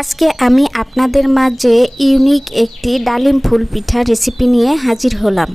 আজকে আমি আপনাদের মাঝে ইউনিক একটি ডালিম ফুল পিঠা রেসিপি নিয়ে হাজির হলাম।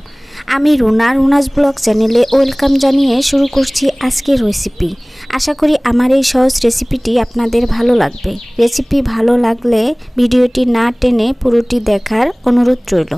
আমি রুনা, রুনাস ব্লগ চ্যানেলে ওয়েলকাম জানিয়ে শুরু করছি আজকের রেসিপি আশা করি আমার এই সহজ রেসিপিটি আপনাদের ভালো লাগবে। রেসিপি ভালো লাগলে ভিডিওটি না টেনে পুরোটি দেখার অনুরোধ রইল।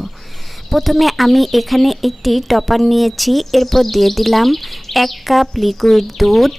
প্রথমে আমি এখানে একটি টপার নিয়েছি, এরপর দিয়ে দিলাম এক কাপ লিকুইড দুধ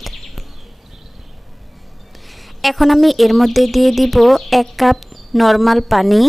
এখন আমি এর মধ্যে দিয়ে দিব এক কাপ নর্মাল পানি।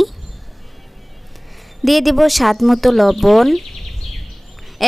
দিয়ে দিব স্বাদ মতো লবণ।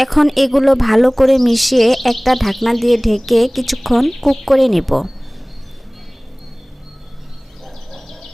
এখন এগুলো ভালো করে মিশিয়ে একটা ঢাকনা দিয়ে ঢেকে কিছুক্ষণ কুক করে নেব।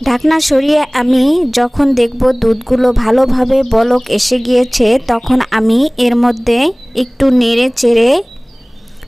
ঢাকনা সরিয়ে আমি যখন দেখব দুধগুলো ভালোভাবে বলক এসে গিয়েছে, তখন আমি এর মধ্যে একটু নেড়ে চেড়ে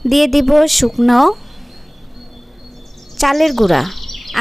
দিয়ে দিব শুকনো চালের গুঁড়া।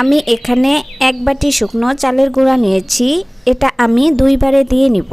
আমি এখানে এক বাটি শুকনো চালের গুঁড়া নিয়েছি, এটা আমি দুইবারে দিয়ে নিব।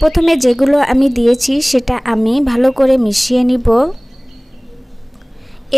প্রথমে যেগুলো আমি দিয়েছি, সেটা আমি ভালো করে মিশিয়ে নিব।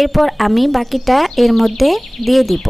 এরপর আমি বাকিটা এর মধ্যে দিয়ে দিব।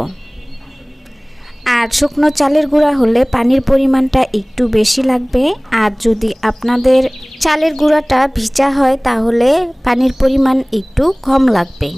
আর শুকনো চালের গুঁড়া হলে পানির পরিমাণটা একটু বেশি লাগবে। আর যদি আপনাদের চালের গুঁড়াটা ভিজা হয়, তাহলে পানির পরিমাণ একটু কম লাগবে।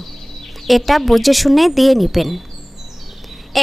এটা বুঝে শুনে দিয়ে নেবেন।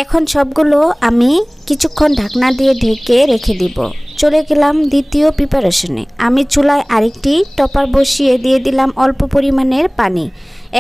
এখন সবগুলো আমি কিছুক্ষণ ঢাকনা দিয়ে ঢেকে রেখে দিব। চলে গেলাম দ্বিতীয় প্রিপারেশনে। আমি চুলায় আরেকটি টপার বসিয়ে দিয়ে দিলাম অল্প পরিমাণের পানি।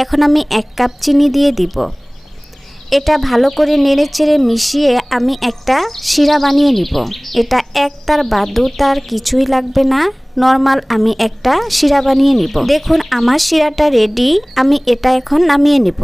এখন আমি এক কাপ চিনি দিয়ে দিব। এটা ভালো করে নেড়ে চেড়ে মিশিয়ে আমি একটা শিরা বানিয়ে নিব। এটা এক তার বা দু তার কিছুই লাগবে না। নর্মাল আমি একটা শিরা বানিয়ে নিব। দেখুন, আমার শিরাটা রেডি আমি এটা এখন নামিয়ে নিব।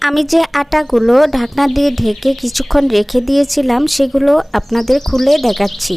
আমি যে আটাগুলো ঢাকনা দিয়ে ঢেকে কিছুক্ষণ রেখে দিয়েছিলাম, সেগুলো আপনাদের খুলে দেখাচ্ছি।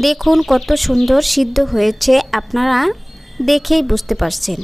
দেখুন কত সুন্দর সিদ্ধ হয়েছে, আপনারা দেখেই বুঝতে পারছেন।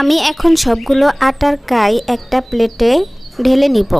আমি এখন সবগুলো আটার কাই একটা প্লেটে ঢেলে নিব।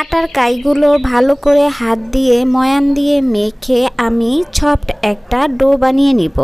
আটার কাইগুলো ভালো করে হাত দিয়ে, ময়ান দিয়ে মেখে আমি ছপ্ট একটা ডো বানিয়ে নিব।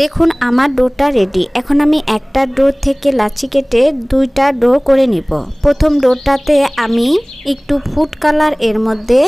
দেখুন, আমার ডোটা রেডি এখন আমি একটা ডো থেকে লাচি কেটে দুইটা ডো করে নিব। প্রথম ডোটাতে আমি একটু ফুড কালারের মধ্যে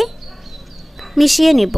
মিশিয়ে নিব।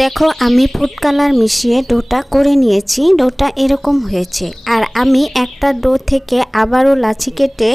দেখো, আমি ফুড কালার মিশিয়ে ডোটা করে নিয়েছি। ডোটা এরকম হয়েছে। আর আমি একটা ডো থেকে আবারও লাচি কেটে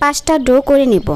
পাঁচটা ডো করে নিব।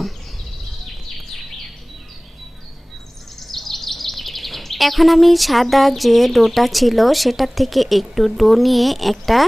এখন আমি সাদা যে ডোটা ছিল সেটা থেকে একটু ডো নিয়ে একটা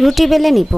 রুটি বেলে নিব।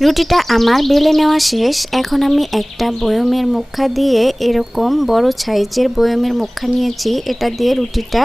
রুটিটা আমার বেলে নেওয়া শেষ। এখন আমি একটা বয়মের মুখা দিয়ে এরকম বড় সাইজের বয়মের মুখা নিয়েছি। এটা দিয়ে রুটিটা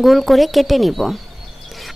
গোল করে কেটে নিব।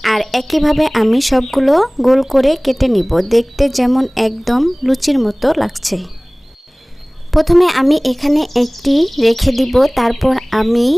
আর একইভাবে আমি সবগুলো গোল করে কেটে নিব। দেখতে যেমন একদম লুচির মতো লাগছে। প্রথমে আমি এখানে একটি রেখে দিব। তারপর আমি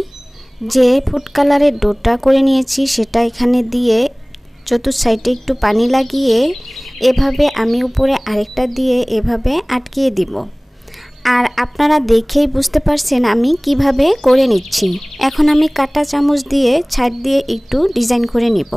যে ফুড কালারের ডোটা করে নিয়েছি সেটা এখানে দিয়ে চতুর সাইডে একটু পানি লাগিয়ে এভাবে আমি উপরে আরেকটা দিয়ে এভাবে আটকিয়ে দিব। আর আপনারা দেখেই বুঝতে পারছেন আমি কীভাবে করে নিচ্ছি। এখন আমি কাটা চামচ দিয়ে ছাদ দিয়ে একটু ডিজাইন করে নিব।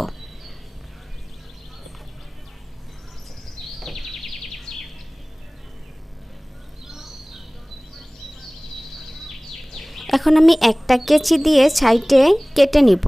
এখন আমি একটা কেচি দিয়ে সাইডে কেটে নিব।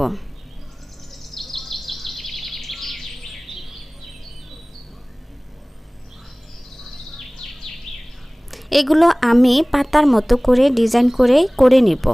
এগুলো আমি পাতার মতো করে ডিজাইন করে করে নেব।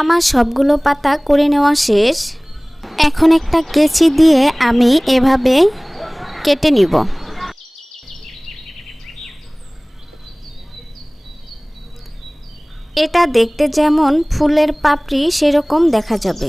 আমার সবগুলো পাতা করে নেওয়া শেষ। এখন একটা কেচি দিয়ে আমি এভাবে কেটে নিব। এটা দেখতে যেমন ফুলের পাপড়ি, সেরকম দেখা যাবে।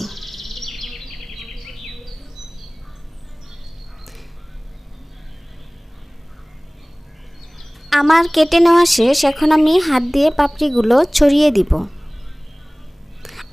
আমার কেটে নেওয়া শেষ, এখন আমি হাত দিয়ে পাপড়িগুলো ছড়িয়ে দিব।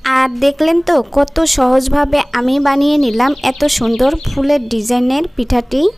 আর দেখলেন তো কত সহজভাবে আমি বানিয়ে নিলাম এত সুন্দর ফুলের ডিজাইনের পিঠাটি।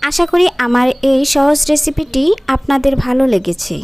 আশা করি আমার এই সহজ রেসিপিটি আপনাদের ভালো লেগেছে।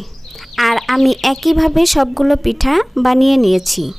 আর আমি একইভাবে সবগুলো পিঠা বানিয়ে নিয়েছি।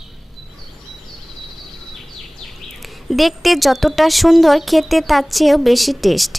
দেখতে যতটা সুন্দর খেতে তার চেয়েও বেশি টেস্ট।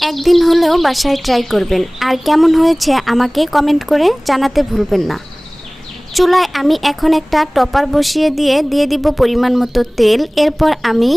একদিন হলেও বাসায় ট্রাই করবেন। আর কেমন হয়েছে আমাকে কমেন্ট করে জানাতে ভুলবেন না। চুলায় আমি এখন একটা টপার বসিয়ে দিয়ে দিয়ে দিব পরিমাণ মতো তেল। এরপর আমি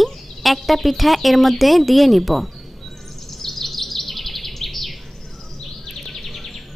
একটা পিঠা এর মধ্যে দিয়ে নিব।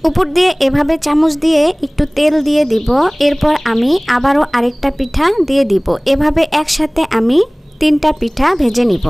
উপর দিয়ে এভাবে চামচ দিয়ে একটু তেল দিয়ে দিব। এরপর আমি আবারও আরেকটা পিঠা দিয়ে দিব। এভাবে একসাথে আমি তিনটা পিঠা ভেজে নিব।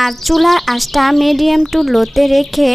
আর চুলার আঁচটা মিডিয়াম টু লোতে রেখে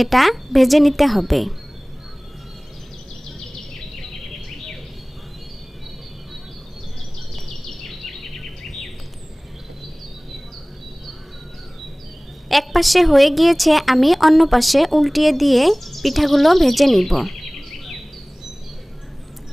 এটা ভেজে নিতে হবে। এক পাশে হয়ে গিয়েছে, আমি অন্য পাশে উল্টিয়ে দিয়ে পিঠাগুলো ভেজে নিব।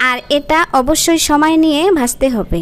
আর এটা অবশ্যই সময় নিয়ে ভাজতে হবে।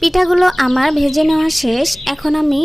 পিঠাগুলো আমার ভেজে নেওয়া শেষ, এখন আমি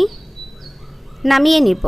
নামিয়ে নিব।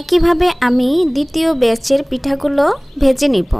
একইভাবে আমি দ্বিতীয় ব্যাচের পিঠাগুলো ভেজে নিব।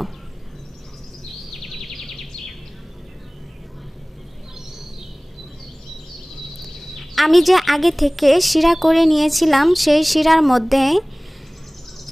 আমি যে আগে থেকে শিরা করে নিয়েছিলাম, সেই শিরার মধ্যে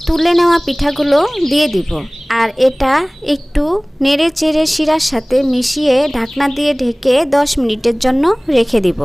তুলে নেওয়া পিঠাগুলো দিয়ে দিব। আর এটা একটু নেড়ে চেড়ে শিরার সাথে মিশিয়ে ঢাকনা দিয়ে ঢেকে 10 মিনিটের জন্য রেখে দিব।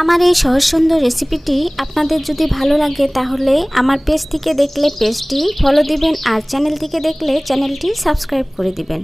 আমার এই সহজ সুন্দর রেসিপিটি আপনাদের যদি ভালো লাগে, তাহলে আমার পেজ থেকে দেখলে পেজটি ফলো দিবেন, আর চ্যানেল থেকে দেখলে চ্যানেলটি সাবস্ক্রাইব করে দিবেন।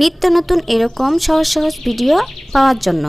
নিত্য নতুন এরকম সহজ সহজ ভিডিও পাওয়ার জন্য।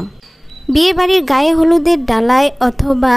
বিয়েবাড়ির গায়ে হলুদের ডালায় অথবা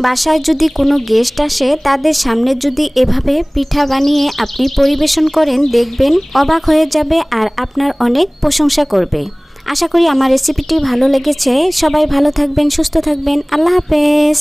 বাসায় যদি কোনো গেস্ট আসে, তাদের সামনে যদি এভাবে পিঠা বানিয়ে আপনি পরিবেশন করেন, দেখবেন অবাক হয়ে যাবে আর আপনার অনেক প্রশংসা করবে। আশা করি আমার রেসিপিটি ভালো লেগেছে। সবাই ভালো থাকবেন, সুস্থ থাকবেন। আল্লাহ হাফেজ।